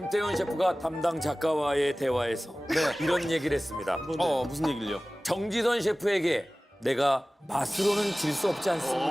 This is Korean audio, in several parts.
김태현 셰프가 담당 작가와의 대화에서 이런 얘기를 했습니다. 어 무슨 얘기를요? 정지선 셰프에게 내가 맛으로는 질 수 없지 않습니까?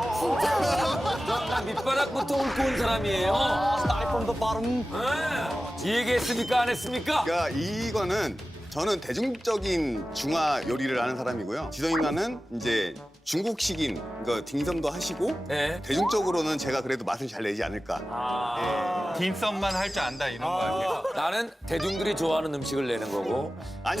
진짜? 밑바닥부터 옳고 온 사람이에요. Start from the bottom. 네. 이 얘기 했습니까? 안 했습니까? 그러니까 이거는 저는 대중적인 중화 요리를 하는 사람이고요. 지성이 누나는 이제 중국식인 그 딩섬도 하시고 네. 대중적으로는 제가 그래도 맛을 잘 내지 않을까. 딘썸만 할 줄 안다 이런 거 아니에요? 나는 대중들이 좋아하는 음식을 내는 거고 아니,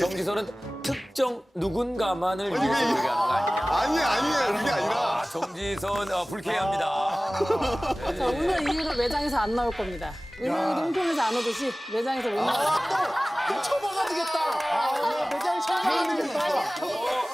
정지선은 특정 누군가만을 위해서 얘기하는 거 아니야? 아니에요, 아니에요. 그게 아니라. 아, 정지선 어, 불쾌합니다. 자, 오늘 이후로 매장에서 안 나올 겁니다. 은영이도 홍콩에서 안 오듯이 매장에서 못 나올 겁니다. 쳐먹어야 되겠다. 아, 매장에 쳐먹어야 되겠다.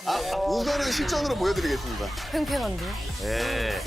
아, 우선은 실전으로 보여드리겠습니다. 팽팽한데?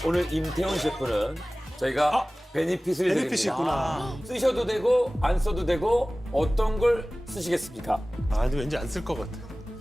오늘 임태훈 셰프는 저희가 베니핏을 아, 베니핏이 드립니다. 쓰셔도 되고 안 써도 되고 어떤 걸 쓰시겠습니까? 아, 근데 왠지 안 쓸 것 같아.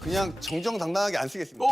그냥 정정당당하게 안 쓰겠습니다.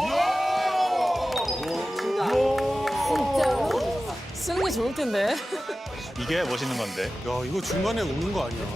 쓰는 게 좋을 텐데. 이게 멋있는 건데. 야, 이거 중간에 먹는 거 아니야?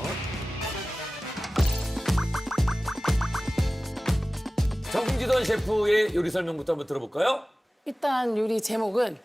정지선 셰프의 요리 설명부터 한번 들어볼까요? 일단 요리 제목은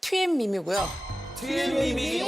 트엠밈이고요. TN님이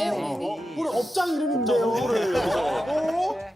우리 업장 이름인데요.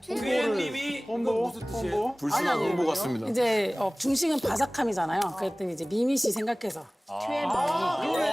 TN님이 무슨 뜻이에요? 불순한 홍보 같습니다. 이제 어, 중식은 바삭함이잖아요. 그랬더니 이제 미미 씨 생각해서 트엠밈이.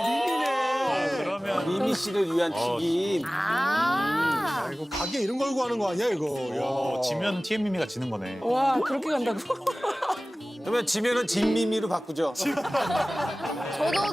그러면 미미 씨를 위한 튀김. 아, 이거 가게 이름 걸고 하는 거 아니야, 이거? 야. 어, 지면 TM미미가 지는 거네. 와 그렇게 간다고? 그러면 지면은 진미미로 바꾸죠. 저도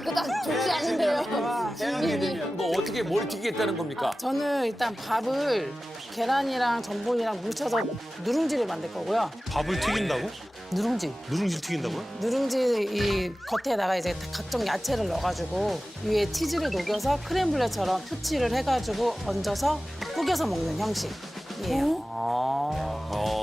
그닥 좋지 않은데요. 뭐 어떻게 뭘 튀기겠다는 겁니까? 저는 일단 밥을 계란이랑 전분이랑 뭉쳐서 누룽지를 만들 거고요. 밥을 튀긴다고? 누룽지. 누룽지 튀긴다고요? 누룽지 이 겉에다가 이제 각종 야채를 넣어가지고 위에 치즈를 녹여서 크렘블레처럼 표치를 해가지고 얹어서 구겨서 먹는 형식이에요. 어,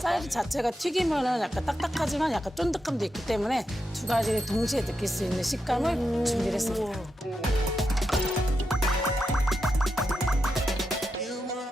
사이즈 자체가 튀기면은 약간 딱딱하지만 약간 쫀득함도 있기 때문에 두 가지를 동시에 느낄 수 있는 식감을 준비를 했습니다.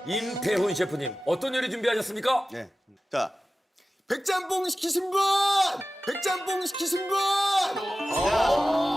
임태훈 셰프님 어떤 요리 준비하셨습니까? 네. 자, 백짬뽕 시키신 분! 백짬뽕 시키신 분! 아,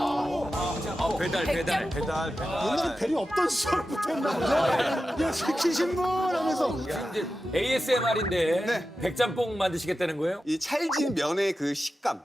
배달 배달. 배달 배달. 옛날에 배리 없던 시절부터 했나 보죠? 야, 시키신 분 하면서. 이제 ASMR인데 네. 백짬뽕 만드시겠다는 거예요? 이 찰진 면의 그 식감.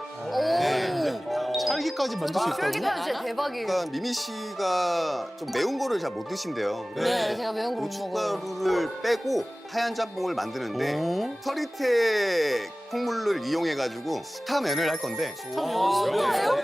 찰기까지 만들 수 있다고? 쫄깃하면 진짜 대박이에요. 그러니까 미미 씨가 좀 매운 거를 잘 못 드신대요. 네, 제가 매운 거못 먹어요. 고춧가루를 빼고 하얀 짬뽕을 만드는데 서리태 콩물을 이용해가지고 스타면을 할 건데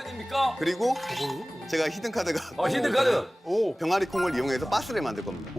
아닙니까? 그리고 제가 히든 카드가 어, 히든카드. 병아리 콩을 이용해서 바스를 만들 겁니다.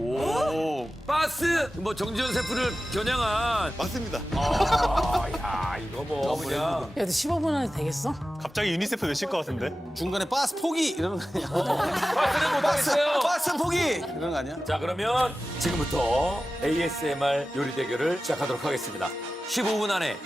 바스 뭐 정지현 셰프를 겨냥한 맞습니다. 아, 야, 이거 뭐 그냥 그래도 15분 안에 되겠어? 갑자기 유니세프 외칠 것 같은데? 중간에 바스 포기 이러는 거 아니야? 바스는 못하겠어요. 바스 포기 이러는 거 아니야? 자, 그러면 지금부터 ASMR 요리 대결을 시작하도록 하겠습니다. 15분 안에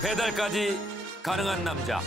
배달까지 가능한 남자.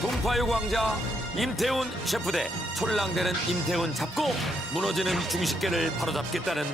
동파유 광자 임태훈 셰프 대 촐랑대는 임태훈 잡고 무너지는 중식계를 바로잡겠다는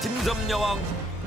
딤섬 여왕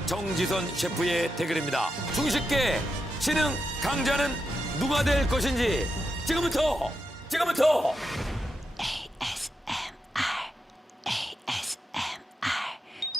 정지선 셰프의 대결입니다. 중식계 신흥 강자는 누가 될 것인지 지금부터 지금부터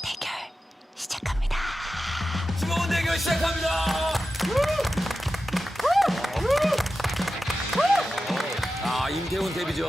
대결 시작합니다. 15분 대결 시작합니다. 임태훈 데뷔전.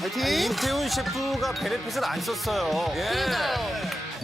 파이팅! 임태훈 셰프가 베네핏을 안 썼어요. 예.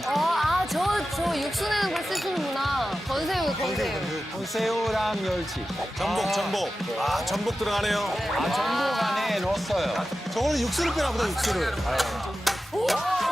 어, 아, 저, 저 육수 내는 걸 쓰시는구나. 건새우, 건새우. 새우랑 멸치. 전복, 전복. 아, 전복 들어가네요. 저거는 육수를 빼나 보다, 육수를. 아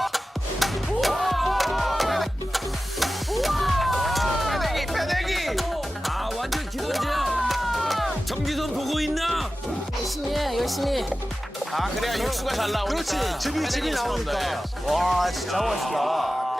아 그래야 육수가 잘 나오니까. 그렇지, 즙이, 즙이 나오니까. 와 진짜 멋있다.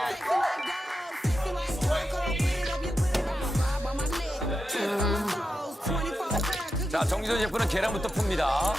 자 정지선 셰프는 계란부터 풉니다.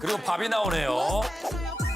그리고 밥이 나오네요.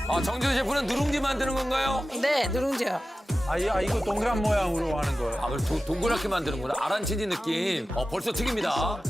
아, 정지훈 셰프는 누룽지 만드는 건가요? 네, 누룽지요. 아, 이- 아, 이거 동그란 모양으로 하는 거예요. 아, 그걸 도- 동그랗게 만드는구나. 아란치지 느낌. 어, 벌써 튀깁니다.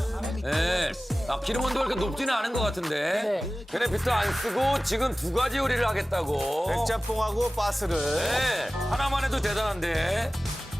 예. 아, 기름 온도가 그렇게 높지는 않은 것 같은데. 네. 베네피트 안 쓰고 지금 두 가지 요리를 하겠다고. 백짬뽕하고 바스를. 네. 하나만 해도 대단한데.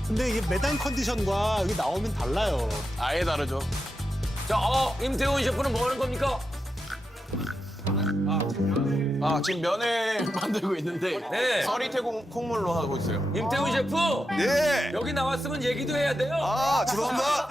근데 이게 매단 컨디션과 여기 나오면 달라요. 아예 다르죠. 자, 어, 임태훈 셰프는 뭐 하는 겁니까? 아, 지금 면을 만들고 있는데 네. 서리태 콩- 콩물로 하고 있어요. 임태훈 셰프. 예. 여기 나왔으면 얘기도 해야 돼요. 아, 죄송합니다.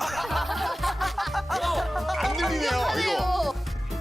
안 들리네요, 이거.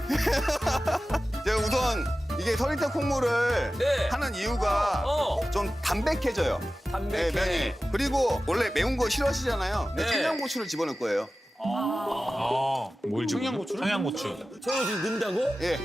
제가 우선 이게 서리태 콩물을 네. 하는 이유가 어. 좀 담백해져요. 담백해. 네, 면이. 그리고 원래 매운 거 싫어하시잖아요. 근데 네. 청양고추를 집어넣을 거예요. 어, 뭘 청양고추? 청양고추. 청양고추 넣는다고? 예,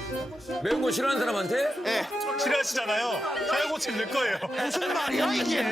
매운 거 싫어하는 사람한테? 예. 싫어하시잖아요. 청양고추 넣을 거예요. 무슨 말이야 이게?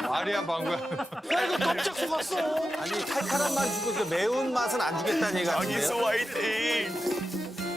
말이야, 방구야. 야 이거 깜짝 속았어. 아니, 칼칼한 맛 주고 그 매운 맛은 안 주겠다는 얘기 같은데요? 화이팅.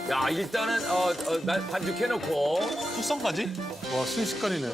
야, 일단은 어, 어, 나- 반죽해놓고. 숙성까지? 와 순식간이네.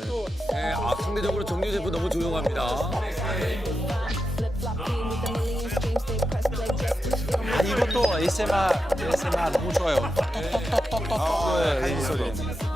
네, 아, 상대적으로 정규 셰프 너무 조용합니다. 아, 이것도 ASMR, ASMR 너무 좋아요. 톡톡톡톡톡. 네, 칼질 소리.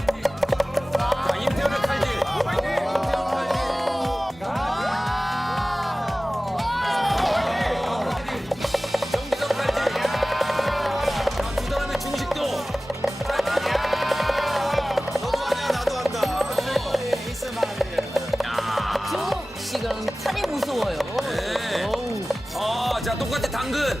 자, 똑같이 당근.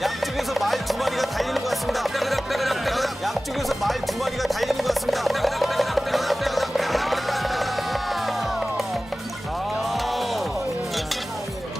양쪽에서 말 두 마리가 달리는 것 같습니다. 따그닥, 따그닥, 따그닥. 양쪽에서 말 두 마리가 달리는 것 같습니다.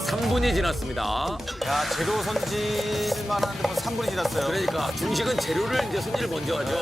3분이 지났습니다. 야, 재료 손질만 하는데 벌써 3분이 지났어요. 그러니까 중식은 재료를 이제 손질을 먼저 하죠.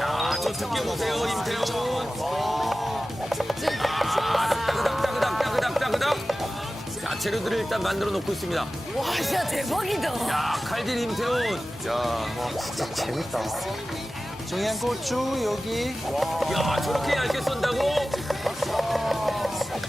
야, 저 듣게 보세요, 임태훈. 아, 따그닥, 재료들을 일단 만들어 놓고 있습니다. 와, 진짜 대박이다. 야, 칼질 임태훈. 청양고추 여기. 야, 저렇게 얇게 썬다고?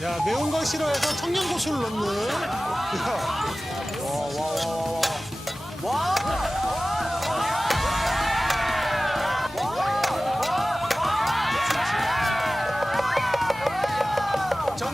야 매운 걸 싫어해서 청양고추를 넣는. 야,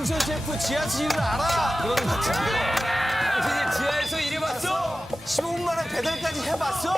정선 셰프 지하실을 알아. 그런 것 같은데. 당신이 지하에서 일해봤어? 15분 만에 배달까지 해봤어?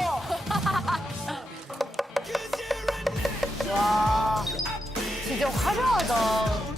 진짜 화려하다. 어,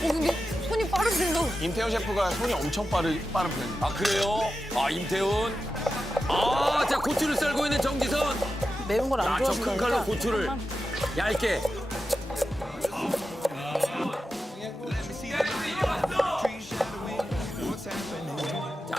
근데 손이 빠르세요. 임태현 셰프가 손이 엄청 빠르, 빠른 편입니다. 아, 그래요? 아, 임태훈. 아, 자, 고추를 썰고 있는 정지선. 매운 걸 안 아, 저 큰 좋아하시니까. 칼로 고추를 얇게.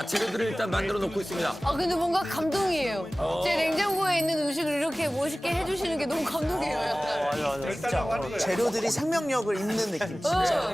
재료들을 일단 만들어 놓고 있습니다. 아, 근데 뭔가 감동이에요. 제 냉장고에 있는 음식을 이렇게 멋있게 해주시는 게 너무 감동이에요, 약간. 재료들이 생명력을 잇는 느낌. 진짜.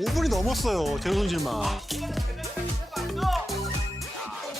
5분이 넘었어요 재료 손질만.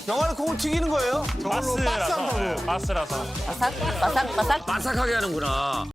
영화는 콩을 튀기는 거예요? 저걸로 박스 한다고. 바스라서. 바삭, 바삭, 바삭. 바삭하게 하는구나.